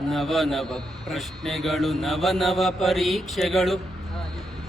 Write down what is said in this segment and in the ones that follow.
ನವ ನವ ಪ್ರಶ್ನೆಗಳು ನವ ನವ ಪರೀಕ್ಷೆಗಳು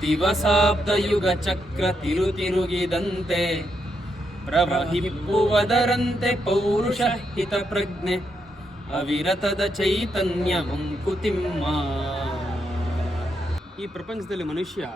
ದಿವಸಾಬ್ದ ಯುಗ ಚಕ್ರ ತಿರು ತಿರುಗಿದಂತೆ ಪ್ರವಹಿಪ್ಪುವುದರಂತೆ ಪೌರುಷ ಹಿತ ಪ್ರಜ್ಞೆ ಅವಿರತದ ಚೈತನ್ಯ ಮಂಕುತಿಮ್ಮ ಈ ಪ್ರಪಂಚದಲ್ಲಿ ಮನುಷ್ಯ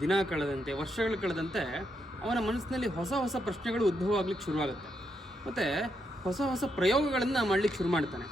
ದಿನ ಕಳೆದಂತೆ, ವರ್ಷಗಳು ಕಳೆದಂತೆ ಅವನ ಮನಸ್ಸಿನಲ್ಲಿ ಹೊಸ ಹೊಸ ಪ್ರಶ್ನೆಗಳು ಉದ್ಭವ ಆಗ್ಲಿಕ್ಕೆ ಶುರುವಾಗುತ್ತೆ. ಮತ್ತು ಹೊಸ ಹೊಸ ಪ್ರಯೋಗಗಳನ್ನು ಮಾಡ್ಲಿಕ್ಕೆ ಶುರು ಮಾಡ್ತಾನೆ.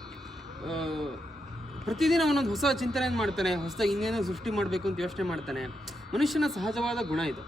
ಪ್ರತಿದಿನ ಒಂದೊಂದು ಹೊಸ ಚಿಂತನೆ ಮಾಡ್ತಾನೆ ಹೊಸ ಇನ್ನೇನೋ ಸೃಷ್ಟಿ ಮಾಡಬೇಕು ಅಂತ ಯೋಚನೆ ಮಾಡ್ತಾನೆ. ಮನುಷ್ಯನ ಸಹಜವಾದ ಗುಣ ಇದು.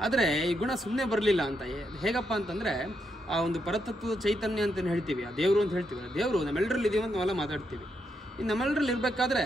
ಆದರೆ ಈ ಗುಣ ಸುಮ್ಮನೆ ಬರಲಿಲ್ಲ ಅಂತ. ಹೇಗಪ್ಪ ಅಂತಂದರೆ, ಆ ಒಂದು ಪರತತ್ವದ ಚೈತನ್ಯ ಅಂತ ಹೇಳ್ತೀವಿ, ಆ ದೇವರು ಅಂತ ಹೇಳ್ತೀವಿ ದೇವರು ನಮ್ಮೆಲ್ಲರಲ್ಲಿ ಇದೀವಿ ಅಂತ ನಾವೆಲ್ಲ ಮಾತಾಡ್ತೀವಿ. ಇನ್ನು ನಮ್ಮೆಲ್ಲರಲ್ಲಿ ಇರಬೇಕಾದ್ರೆ,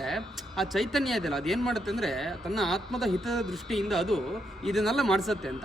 ಆ ಚೈತನ್ಯ ಇದೆಯಲ್ಲ ಅದೇನು ಮಾಡುತ್ತೆ ಅಂದರೆ, ತನ್ನ ಆತ್ಮದ ಹಿತದ ದೃಷ್ಟಿಯಿಂದ ಅದು ಇದನ್ನೆಲ್ಲ ಮಾಡಿಸತ್ತೆ ಅಂತ.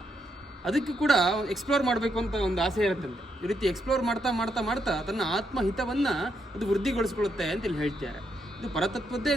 ಅದಕ್ಕೆ ಕೂಡ ಎಕ್ಸ್ಪ್ಲೋರ್ ಮಾಡಬೇಕು ಅಂತ ಒಂದು ಆಸೆ ಇರುತ್ತಂತೆ ಈ ರೀತಿ ಎಕ್ಸ್ಪ್ಲೋರ್ ಮಾಡ್ತಾ ಮಾಡ್ತಾ ಮಾಡ್ತಾ ತನ್ನ ಆತ್ಮಹಿತವನ್ನು ಅದು ವೃದ್ಧಿಗೊಳಿಸ್ಕೊಳ್ಳುತ್ತೆ ಅಂತ ಇಲ್ಲಿ ಹೇಳ್ತಾರೆ ಇದು ಪರತತ್ವದ್ದೇ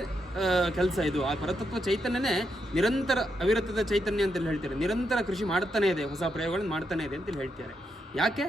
ಕೆಲಸ ಇದು. ಆ ಪರತತ್ವ ಚೈತನ್ಯನೇ ನಿರಂತರ ಅವಿರತದ ಚೈತನ್ಯ ಅಂತ ಹೇಳ್ತಾರೆ. ನಿರಂತರ ಕೃಷಿ ಮಾಡ್ತಾನೆ ಇದೆ, ಹೊಸ ಪ್ರಯೋಗಗಳನ್ನು ಮಾಡ್ತಾನೆ ಇದೆ ಅಂತ ಇಲ್ಲಿ ಹೇಳ್ತಾರೆ. ಯಾಕೆ?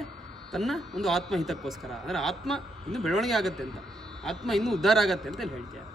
ತನ್ನ ಒಂದು ಆತ್ಮಹಿತಕ್ಕೋಸ್ಕರ. ಅಂದರೆ ಆತ್ಮ ಇನ್ನು ಬೆಳವಣಿಗೆ ಆಗುತ್ತೆ ಅಂತ. ಆತ್ಮ ಇನ್ನೂ ಉದ್ಧಾರ ಆಗತ್ತೆ ಅಂತ ಇಲ್ಲಿ ಹೇಳ್ತಾರೆ.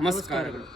ನಮಸ್ಕಾರಗಳು.